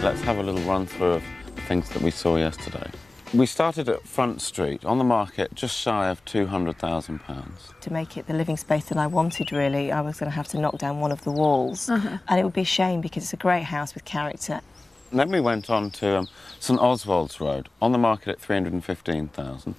Let's have a little run through of the things that we saw yesterday. We started at Front Street, on the market, just shy of £200,000. To make it the living space that I wanted, really, I was going to have to knock down one of the walls. And it would be a shame because it's a great house with character. And then we went on to um, St Oswald's Road, on the market at 315000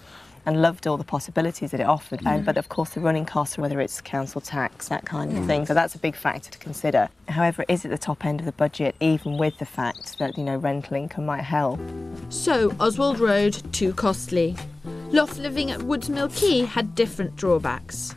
and loved all the possibilities that it offered. And, mm. but of course, the running costs, and whether it's council tax, that kind of mm. thing. So that's a big factor to consider. However, it is at the top end of the budget, even with the fact that you know rental income might help. So, Oswald Road, too costly. Loft living at Woodsmill Quay had different drawbacks.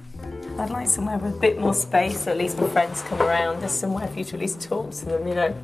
I'd like somewhere with a bit more space, so at least when friends come around, there's somewhere for you to at least talk to them, you know.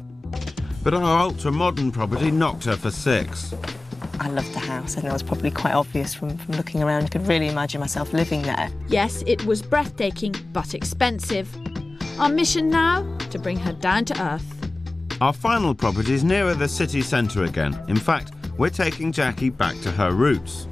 But our ultra modern property knocked her for six. I loved the house. and think that was probably quite obvious from, from looking around. I could really imagine myself living there. Yes, it was breathtaking, but expensive. Our mission now? To bring her down to earth. Our final property is nearer the city centre again. In fact, we're taking Jackie back to her roots.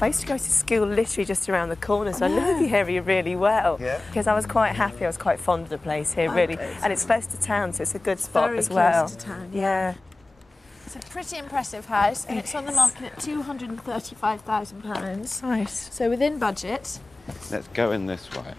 I used to go to school literally just around the corner, so I oh, know the area really well. Yeah. Because I was quite happy, I was quite fond of the place here, really. And it's close to town, so it's a good spot Very as close to town, Yeah. It's a pretty impressive house, and it's on the market at £235,000. Nice. So within budget. Let's go in this way.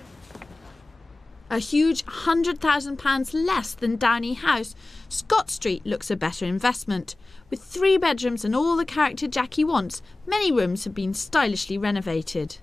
A huge £100,000 less than Downey House, Scott Street looks a better investment. With three bedrooms and all the character Jackie wants, many rooms have been stylishly renovated.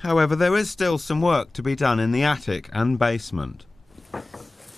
However, there is still some work to be done in the attic and basement.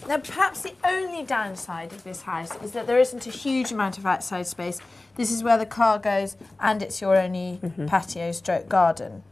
Now, perhaps the only downside of this house is that there isn't a huge amount of outside space. This is where the car goes, and it's your only mm-hmm. patio stroke garden.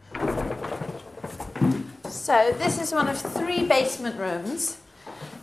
So, this is one of three basement rooms.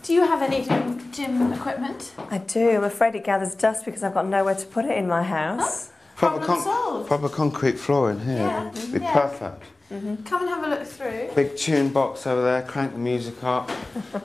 Do you have any gym, gym equipment? I do. I'm afraid it gathers dust because I've got nowhere to put it in my house. Oh, problem solved. proper concrete floor in here. Yeah, Be yeah. perfect. Mm-hmm. Come and have a look through. Big tune box over there, crank the music up.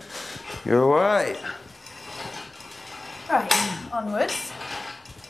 You're away. Right, onwards.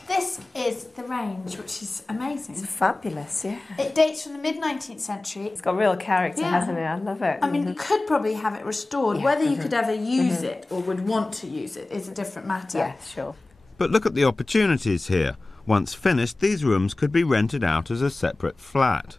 This is the range, which is amazing. It's fabulous, yeah. It dates from the mid 19th century. It's got real character, Yeah. hasn't it? I love it. I mean, you could probably have it restored. Yeah. Whether you mm-hmm. could ever use it or would want to use it is a different matter. yeah, sure. But look at the opportunities here. Once finished, these rooms could be rented out as a separate flat.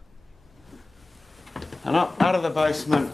And up out of the basement,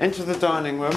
into the dining room.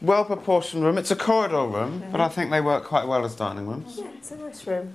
Well proportioned room. It's a corridor room, but I think they work quite well as dining rooms. Yeah, it's a nice room.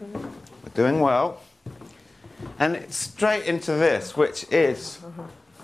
We're doing well. And it's straight into this, which is,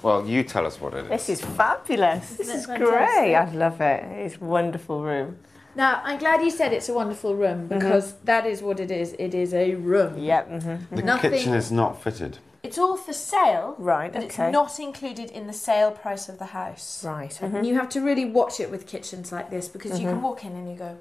well, you tell us what it is. This is fabulous. This Isn't is great. I love it. It's a wonderful room. Now, I'm glad you said it's a wonderful room because that is what it is. It is a room. Yep. Mm -hmm. The Nothing- kitchen is not fitted. It's all for sale, Right, but it's not included in the sale price of the house. Right. Mm-hmm. And you have to really watch it with kitchens like this because you can mm-hmm. walk in and you go,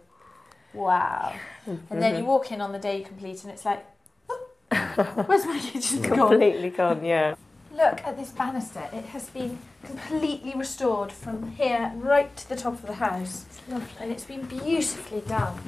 wow. And then you mm-hmm. walk in on the day you complete and it's like, "Oh, where's my kitchen gone? Completely gone, yeah. Look at this banister. It has been completely restored from here right to the top of the house. It's lovely. And it's been beautifully done.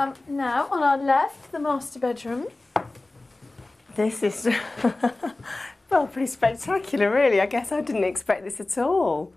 Um, now, on our left, the master bedroom. This is, well, pretty spectacular, really. I guess I didn't expect this at all.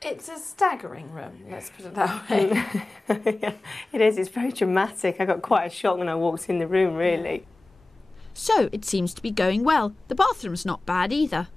It's a staggering room, let's put it that way. yeah, it is. It's very dramatic. I got quite a shock when I walked in the room, really. So, it seems to be going well. The bathroom's not bad either.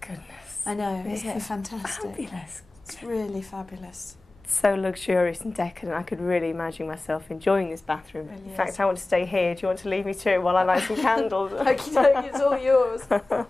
Goodness. I know, isn't it is fantastic? Fabulous. It's really fabulous. So luxurious and decadent. I could really imagine myself enjoying this bathroom. Really In is. fact, I want to stay here. Do you want to leave me to it while I light some candles? Okie doke, it's all yours.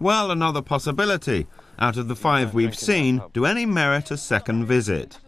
Well, another possibility. Out of the five we've seen, do any merit a second visit?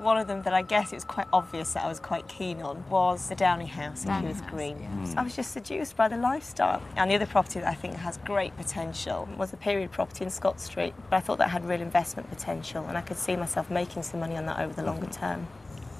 One of them that I guess it was quite obvious that I was quite keen on was the Downey House in House, Green. yeah. So I was just seduced by the lifestyle. And the other property that I think has great potential was a period property in Scott Street. But I thought that had real investment potential and I could see myself making some money on that over the longer term.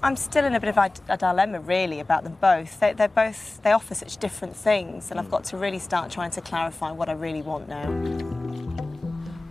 I'm still in a bit of a, a dilemma really about them both. They, they're both, they offer such different things and I've hmm. got to really start trying to clarify what I really want now.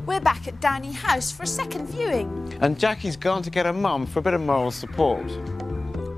We're back at Downey House for a second viewing. And Jackie's gone to get her mum for a bit of moral support.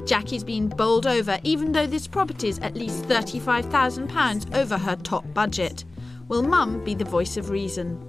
Jackie's been bowled over, even though this property's at least £35,000 over her top budget. Will Mum be the voice of reason?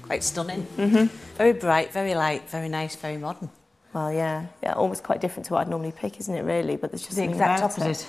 quite stunning. Mm-hmm. Very bright, very light, very nice, very modern. Well, yeah, yeah, almost quite different to what I'd normally pick, isn't it? Really, but there's just The exact opposite.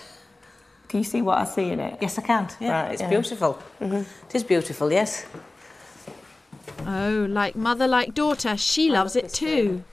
Can you see what I see in it? Yes, I can. Yeah, Right, it's yeah. beautiful. It is beautiful, yes. Oh, like mother, like daughter, she loves it too.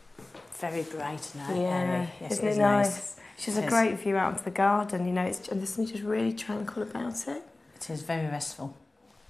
Very bright and Yeah, airy. Yes, isn't it it is nice? She's It a is. great view out into the garden. You know, it's and there's something just really tranquil about it. It is very restful.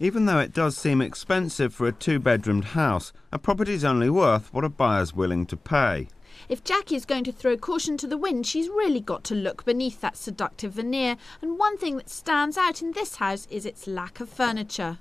Even though it does seem expensive for a two bedroomed house, a property's only worth what a buyer's willing to pay. If Jackie is going to throw caution to the wind, she's really got to look beneath that seductive veneer. And one thing that stands out in this house is its lack of furniture.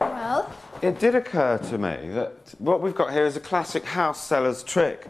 Well, It did occur to me that what we've got here is a classic house seller's trick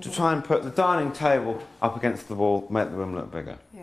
to try and put the dining table up against the wall, make the room look bigger. Yeah.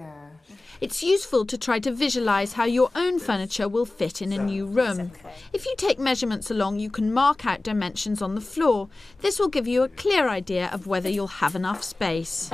It's useful to try to visualise how your own furniture will fit in a new room. If you take measurements along, you can mark out dimensions on the floor. This will give you a clear idea of whether you'll have enough space.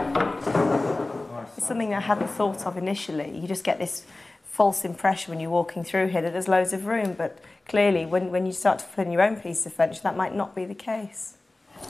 It's something I hadn't thought of initially. You just get this false impression when you're walking through here that there's loads of room, but clearly, when, when you start to put in your own piece of furniture, that might not be the case.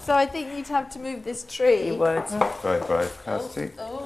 so I think you'd have to move this tree. You would. Very brave, Kirstie. Oh.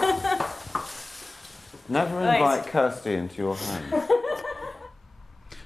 oh. Never invite Kirstie into your home.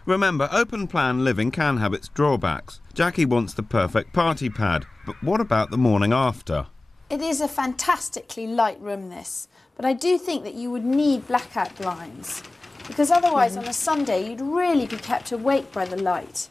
Remember, open plan living can have its drawbacks. Jackie wants the perfect party pad, but what about the morning after? It is a fantastically light room, this, but I do think that you would need blackout blinds because otherwise, on a Sunday, you'd really be kept awake by the light.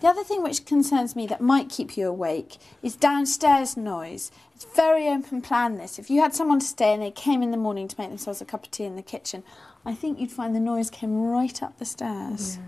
The other thing which concerns me that might keep you awake is downstairs noise. It's very open plan, this. If you had someone to stay and they came in the morning to make themselves a cup of tea in the kitchen, I think you'd find the noise came right up the stairs.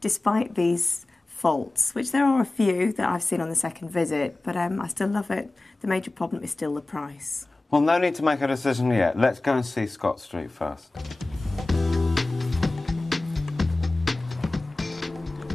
Despite these faults, which there are a few that I've seen on the second visit, but um, I still love it. The major problem is still the price. Well, no need to make a decision yet. Let's go and see Scott Street first.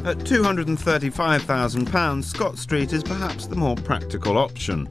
At £235,000, Scott Street is perhaps the more practical option.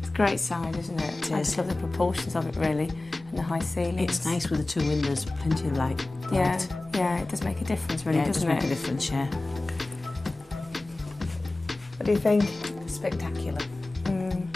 It's a great size, isn't it? It I is. just love the proportions of it, really, and the high ceilings. It's nice with the two windows, plenty of light. Yeah, light. yeah, it does make a difference, really, yeah, it does doesn't make a difference, yeah. What do you think? Spectacular. Hmm.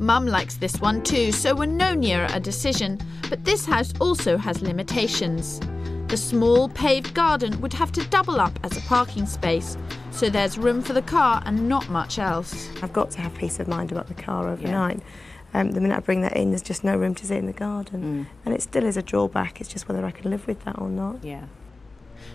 Mum likes this one too, so we're no nearer a decision. But this house also has limitations. The small paved garden would have to double up as a parking space, so there's room for the car and not much else. I've got to have peace of mind about the car overnight. Um, the minute I bring that in, there's just no room to sit in the garden. And it still is a drawback, it's just whether I can live with that or not. Yeah.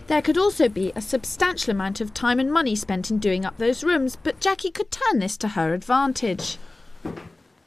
There could also be a substantial amount of time and money spent in doing up those rooms, but Jackie could turn this to her advantage.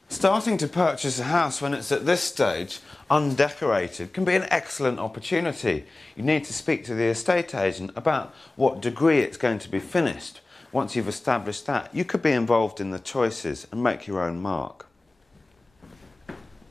Starting to purchase a house when it's at this stage, undecorated, can be an excellent opportunity. You need to speak to the estate agent about what degree it's going to be finished. Once you've established that, you could be involved in the choices and make your own mark.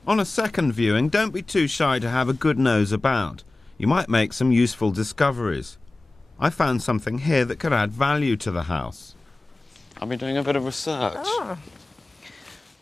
On a second viewing, don't be too shy to have a good nose about. You might make some useful discoveries. I found something here that could add value to the house. I've been doing a bit of research. Ah.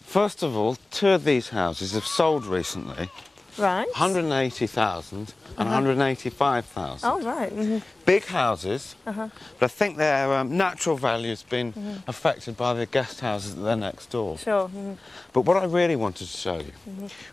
First of all, two of these houses have sold recently. Right. 180,000 and 185,000. Oh, right. mhm. Big houses, but I think their um, natural value has been affected by the guest houses that they're next door. Sure. mhm. But what I really wanted to show you,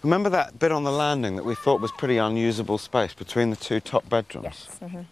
remember that bit on the landing that we thought was pretty unusable space between the two top bedrooms? Yes. mhm.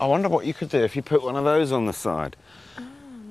I wonder what you could do if you put one of those on the side.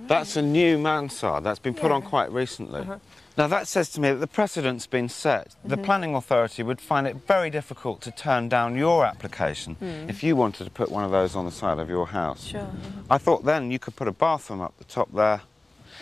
That's a new mansard. That's been put on quite recently. Uh-huh. Now that says to me that the precedent's been set. The mm-hmm. planning authority would find it very difficult to turn down your application mm. if you wanted to put one of those on the side of your house. Sure. Mm-hmm. I thought then you could put a bathroom up the top there.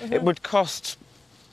It mm-hmm. would cost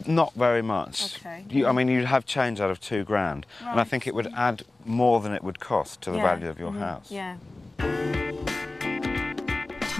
not very much. Okay. You, I mean, you'd have change out of two grand, and I think it would add more than it would cost to the Yeah, value of your house. Yeah.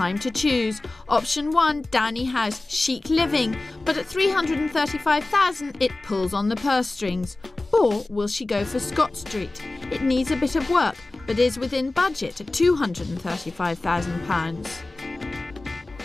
Time to choose. Option 1, Downey House, chic living, but at 335,000 it pulls on the purse strings. Or will she go for Scott Street? It needs a bit of work, but is within budget at £235,000.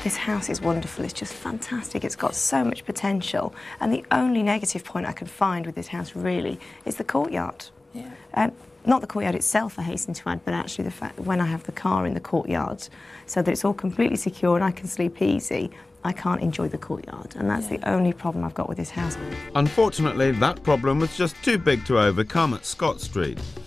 This house is wonderful. It's just fantastic. It's got so much potential. And the only negative point I can find with this house really is the courtyard. Yeah. Um, Not the courtyard itself, I hasten to add, but actually the fact when I have the car in the courtyard, so that it's all completely secure and I can sleep easy, I can't enjoy the courtyard. And that's the only problem I've got with this house. Unfortunately, that problem was just too big to overcome at Scott Street,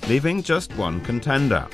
leaving just one contender.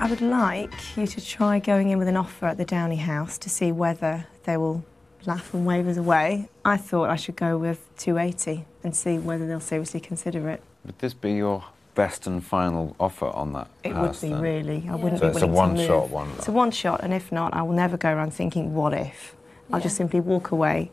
I would like you to try going in with an offer at the Downey house to see whether they will laugh and wave us away. I thought I should go with 280 and see whether they'll seriously consider it. Would this be your best and final offer on that It house would be then? really. I wouldn't So be it's a one-shot one. It's a one shot, and if not, I will never go around thinking, what if? I'll just simply walk away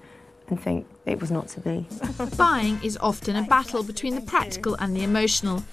and think it was not to be. Buying is often a battle between the practical and the emotional.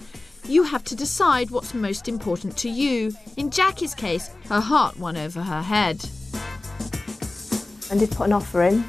You have to decide what's most important to you. In Jackie's case, her heart won over her head. and did put an offer in,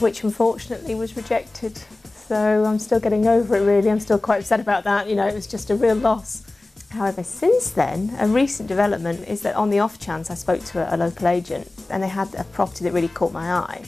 which unfortunately was rejected. So I'm still getting over it really. I'm still quite upset about that. You know, it was just a real loss. However, since then, a recent development is that on the off chance I spoke to a, a local agent and they had a property that really caught my eye.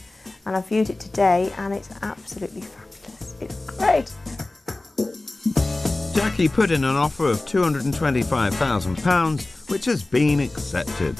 And I viewed it today and it's absolutely fabulous. It's great. Jackie put in an offer of £225,000, which has been accepted.